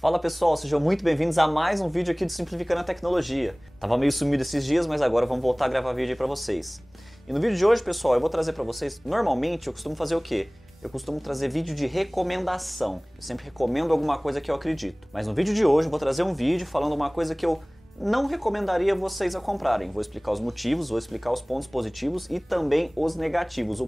Fala pessoal, sejam muito bem-vindos a mais um vídeo aqui do Simplificando a Tecnologia. Tava meio sumido esses dias, mas agora vamos voltar a gravar vídeo aí pra vocês. E no vídeo de hoje, pessoal, eu vou trazer pra vocês, normalmente eu costumo fazer o quê? Eu costumo trazer vídeo de recomendação. Eu sempre recomendo alguma coisa que eu acredito. Mas no vídeo de hoje eu vou trazer um vídeo falando uma coisa que eu não recomendaria vocês a comprarem. Vou explicar os motivos, vou explicar os pontos positivos e também os negativos, o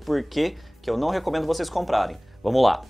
porquê que eu não recomendo vocês comprarem. Vamos lá!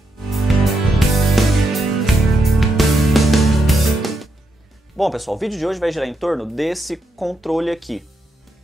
Bom, pessoal, o vídeo de hoje vai girar em torno desse controle aqui,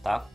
tá?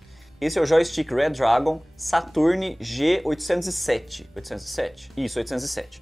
Esse é o joystick Red Dragon Saturn G807. 807? Isso, 807.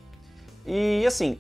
E assim,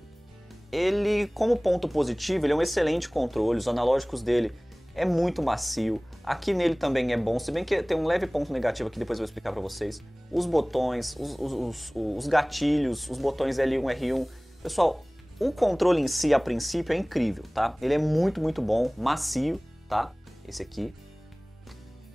ele, como ponto positivo, ele é um excelente controle, os analógicos dele é muito macio. Aqui nele também é bom, se bem que tem um leve ponto negativo aqui, depois eu vou explicar para vocês. Os botões, os, os, os, os gatilhos, os botões L1, R1. Pessoal, o controle em si, a princípio, é incrível, tá? Ele é muito, muito bom, macio, tá? Esse aqui.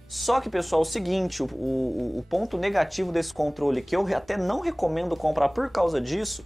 Só que, pessoal, é o seguinte, o, o, o, ponto negativo desse controle, que eu até não recomendo comprar por causa disso,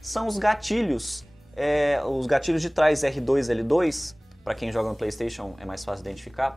são os gatilhos. É, os gatilhos de trás R2 L2, para quem joga no Playstation é mais fácil identificar,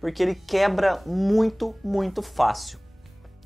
porque ele quebra muito, muito fácil.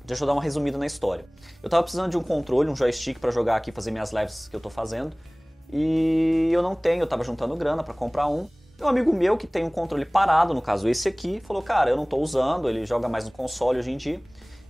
Deixa eu dar uma resumida na história. Eu tava precisando de um controle, um joystick para jogar aqui, fazer minhas lives que eu tô fazendo, e eu não tenho, eu tava juntando grana para comprar um. Um amigo meu que tem um controle parado, no caso esse aqui, falou: "Cara, eu não tô usando, ele joga mais no console hoje em dia".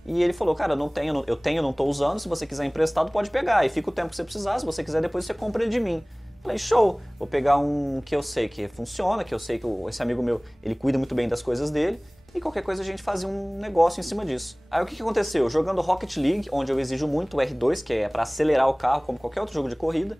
E ele falou: "Cara, eu não tenho, eu tenho, não tô usando, se você quiser emprestado pode pegar, e fica o tempo que você precisar, se você quiser depois você compra ele de mim". Falei: "Show, vou pegar um que eu sei que funciona, que eu sei que esse amigo meu, ele cuida muito bem das coisas dele". E qualquer coisa a gente fazia um negócio em cima disso. Aí o que, que aconteceu? Jogando Rocket League, onde eu exijo muito o R2, que é para acelerar o carro, como qualquer outro jogo de corrida,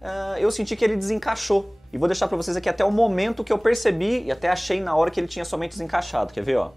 uh, eu senti que ele desencaixou. E vou deixar pra vocês aqui até o momento que eu percebi e até achei na hora que ele tinha somente desencaixado. Quer ver, ó?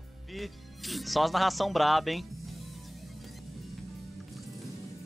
Só as narração braba, hein?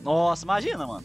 Nossa, imagina, mano.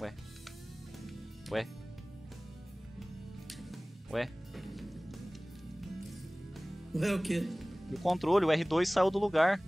Ué. Ué. Ué. Ué, o quê? O controle, o R2 saiu do lugar.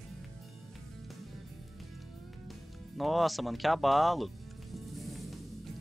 Nossa, mano, que abalo.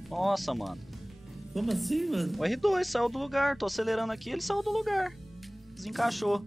Nossa, mano. Como assim, mano? O R2 saiu do lugar. Tô acelerando aqui, ele saiu do lugar. Desencaixou.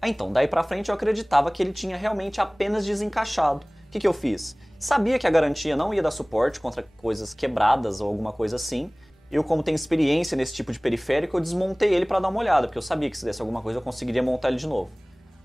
Ah, então, daí pra frente eu acreditava que ele tinha realmente apenas desencaixado. O que, que eu fiz? Sabia que a garantia não ia dar suporte contra coisas quebradas ou alguma coisa assim. Eu, como tenho experiência nesse tipo de periférico, eu desmontei ele para dar uma olhada, porque eu sabia que se desse alguma coisa eu conseguiria montar ele de novo.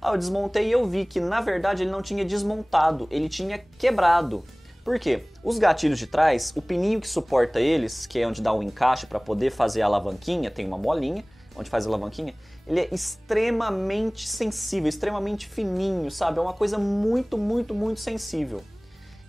Ah, eu desmontei e eu vi que na verdade ele não tinha desmontado, ele tinha quebrado. Por quê? Os gatilhos de trás, o pininho que suporta eles, que é onde dá o um encaixe para poder fazer a alavanquinha, tem uma molinha onde faz a alavanquinha, ele é extremamente sensível, extremamente fininho, sabe? É uma coisa muito, muito, muito sensível.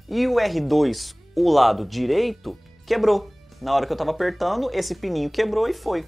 E o R2, o lado direito, quebrou. Na hora que eu estava apertando, esse pininho quebrou e foi.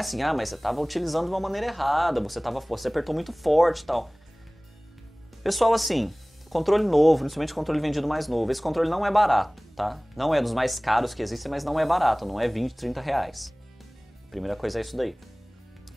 Assim, ah, mas você estava utilizando de uma maneira errada, você, tava, você apertou muito forte e tal. Pessoal, assim, controle novo, principalmente controle vendido mais novo, esse controle não é barato, tá? Não é dos mais caros que existem, mas não é barato, não é 20, 30 reais. Primeira coisa é isso daí.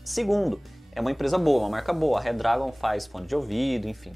Segundo, é uma empresa boa, uma marca boa. A Redragon faz fone de ouvido, enfim.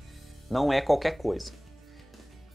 Não é qualquer coisa.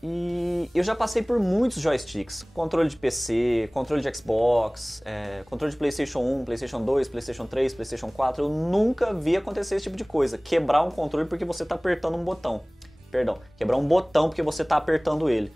E eu já passei por muitos joysticks, controle de PC, controle de Xbox, é, controle de PlayStation 1, PlayStation 2, PlayStation 3, PlayStation 4. Eu nunca vi acontecer esse tipo de coisa, quebrar um controle porque você está apertando um botão. Perdão, quebrar um botão porque você está apertando ele.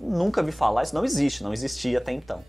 Nunca vi falar, isso não existe, não existia até então.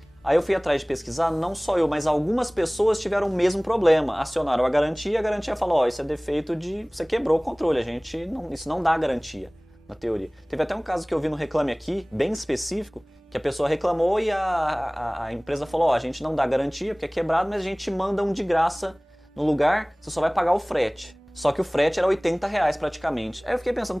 Aí eu fui atrás de pesquisar, não só eu, mas algumas pessoas tiveram o mesmo problema. Acionaram a garantia a garantia falou: Ó, oh, isso é defeito de. Você quebrou o controle, a gente não, isso não dá garantia na teoria. Teve até um caso que eu vi no Reclame Aqui, bem específico, que a pessoa reclamou e a, a, a empresa falou: Ó, oh, a gente não dá garantia porque é quebrado, mas a gente manda um de graça no lugar, você só vai pagar o frete. Só que o frete era 80 reais praticamente. Aí eu fiquei pensando,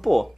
pô,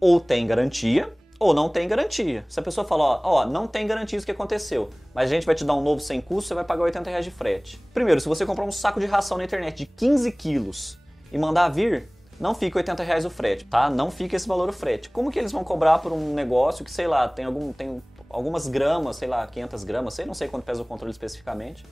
ou tem garantia, ou não tem garantia. Se a pessoa fala, ó, ó, não tem garantia isso que aconteceu, mas a gente vai te dar um novo sem custo, você vai pagar 80 reais de frete. Primeiro, se você comprar um saco de ração na internet de 15 quilos e mandar vir, não fica 80 reais o frete, tá? Não fica esse valor o frete. Como que eles vão cobrar por um negócio que, sei lá, tem, algum, tem algumas gramas, sei lá, 500 gramas, sei, não sei quanto pesa o controle especificamente,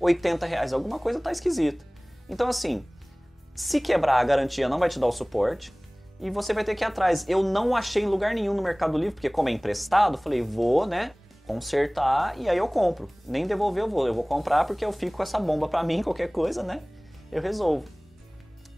80 reais, alguma coisa tá esquisita. Então, assim, se quebrar a garantia não vai te dar o suporte, e você vai ter que ir atrás. Eu não achei em lugar nenhum no Mercado Livre, porque como é emprestado, falei, vou, né, consertar e aí eu compro. Nem devolver eu vou, eu vou comprar porque eu fico com essa bomba pra mim, qualquer coisa, né, eu resolvo.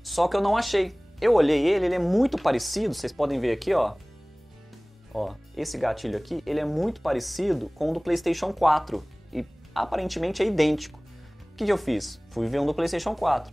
Só que eu não achei. Eu olhei ele, ele é muito parecido, vocês podem ver aqui, ó. Ó, esse gatilho aqui, ele é muito parecido com o do PlayStation 4 e aparentemente é idêntico. O que, que eu fiz? Fui ver um do PlayStation 4.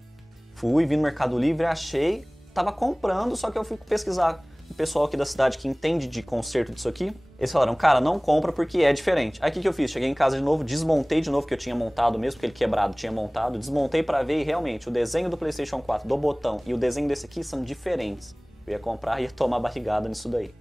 Fui, vi no Mercado Livre, achei, tava comprando, só que eu fui pesquisar o pessoal aqui da cidade que entende de conserto disso aqui. Eles falaram, cara, não compra porque é diferente. Aí o que, que eu fiz? Cheguei em casa de novo, desmontei de novo, que eu tinha montado mesmo, porque ele quebrado tinha montado, desmontei para ver e realmente o desenho do PlayStation 4, do botão e o desenho desse aqui são diferentes. Eu ia comprar e ia tomar barrigada nisso daí.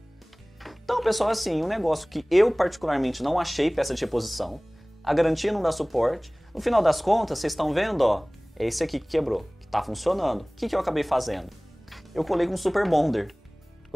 Então, pessoal, assim, um negócio que eu particularmente não achei peça de reposição, a garantia não dá suporte. No final das contas, vocês estão vendo, ó, é esse aqui que quebrou, que está funcionando. O que, que eu acabei fazendo? Eu colei com Super Bonder.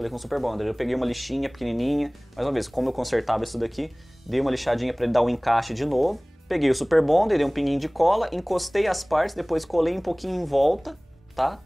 Colei com Super Bonder. Eu peguei uma lixinha pequenininha, mais uma vez, como eu consertava isso daqui, dei uma lixadinha para ele dar um encaixe de novo. Peguei o Super Bonder, dei um pinguinho de cola, encostei as partes, depois colei um pouquinho em volta, tá?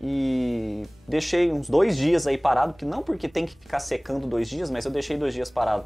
E deixei uns dois dias aí parado, que não porque tem que ficar secando dois dias, mas eu deixei dois dias parado,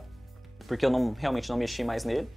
porque eu não, realmente não mexi mais nele.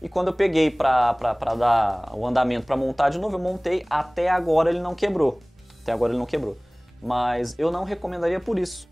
E quando eu peguei para dar o andamento para montar de novo, eu montei, até agora ele não quebrou. Até agora ele não quebrou. Mas eu não recomendaria por isso.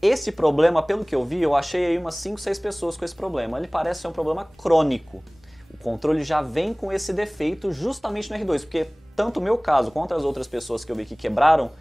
Esse problema, pelo que eu vi, eu achei aí umas 5, 6 pessoas com esse problema. Ele parece ser um problema crônico. O controle já vem com esse defeito justamente no R2, porque tanto o meu caso quanto as outras pessoas que eu vi que quebraram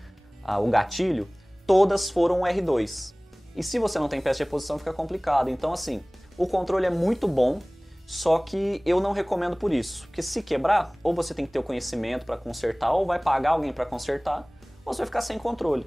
ah, o gatilho, todas foram R2. E se você não tem peça de reposição, fica complicado. Então, assim, o controle é muito bom, só que eu não recomendo por isso. Porque se quebrar, ou você tem que ter o conhecimento para consertar, ou vai pagar alguém para consertar, ou você vai ficar sem controle.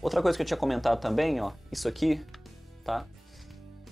Outra coisa que eu tinha comentado também, ó, isso aqui, tá?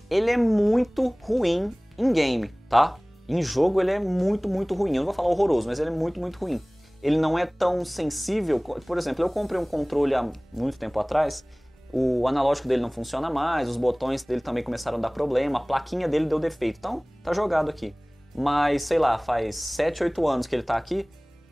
Ele é muito ruim em game, tá? Em jogo ele é muito, muito ruim. Eu não vou falar horroroso, mas ele é muito, muito ruim ele não é tão sensível. Por exemplo, eu comprei um controle há muito tempo atrás, o analógico dele não funciona mais, os botões dele também começaram a dar problema, a plaquinha dele deu defeito. Então, tá jogado aqui. Mas, sei lá, faz 7, 8 anos que ele tá aqui.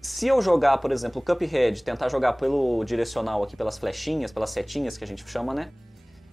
Se eu jogar, por exemplo, Cuphead, tentar jogar pelo direcional aqui, pelas flechinhas, pelas setinhas que a gente chama, né?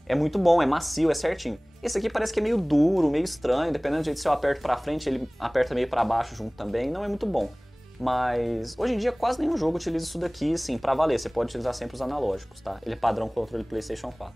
É muito bom, é macio, é certinho. Esse aqui parece que é meio duro, meio estranho, dependendo do jeito se eu aperto para frente, ele aperta meio para baixo junto também, não é muito bom. Mas hoje em dia quase nenhum jogo utiliza isso daqui, sim, para valer. Você pode utilizar sempre os analógicos, tá? Ele é padrão controle PlayStation 4.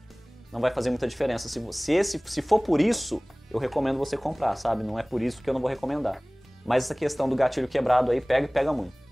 Não vai fazer muita diferença. Se, você, se, se for por isso, eu recomendo você comprar, sabe? Não é por isso que eu não vou recomendar. Mas essa questão do gatilho quebrado aí pega e pega muito.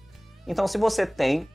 Então, se você tem,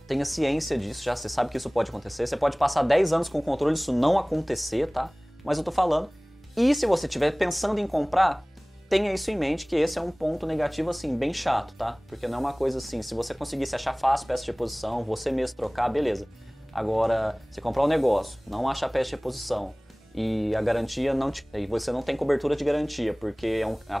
tenha ciência disso, já você sabe que isso pode acontecer. Você pode passar 10 anos com o controle isso não acontecer, tá? Mas eu tô falando. E se você estiver pensando em comprar, tenha isso em mente, que esse é um ponto negativo, assim, bem chato, tá? Porque não é uma coisa assim, se você conseguisse achar fácil peça de reposição, você mesmo trocar, beleza. Agora, você comprar um negócio, não achar peça de reposição e a garantia não te, e você não tem cobertura de garantia, porque é um, a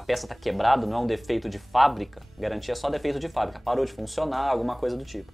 peça está quebrada, não é um defeito de fábrica, garantia é só defeito de fábrica, parou de funcionar, alguma coisa do tipo.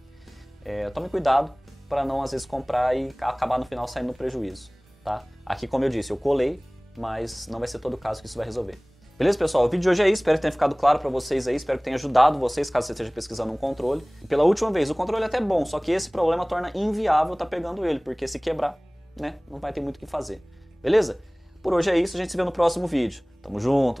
É, tome cuidado para não às vezes comprar e acabar no final saindo no prejuízo, tá? Aqui, como eu disse, eu colei, mas não vai ser todo o caso que isso vai resolver. Beleza, pessoal? O vídeo de hoje é isso. Espero que tenha ficado claro para vocês aí. Espero que tenha ajudado vocês, caso você esteja pesquisando um controle. E pela última vez, o controle é até bom, só que esse problema torna inviável estar tá pegando ele, porque se quebrar, né, não vai ter muito o que fazer. Beleza? Por hoje é isso. A gente se vê no próximo vídeo. Tamo junto.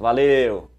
Valeu!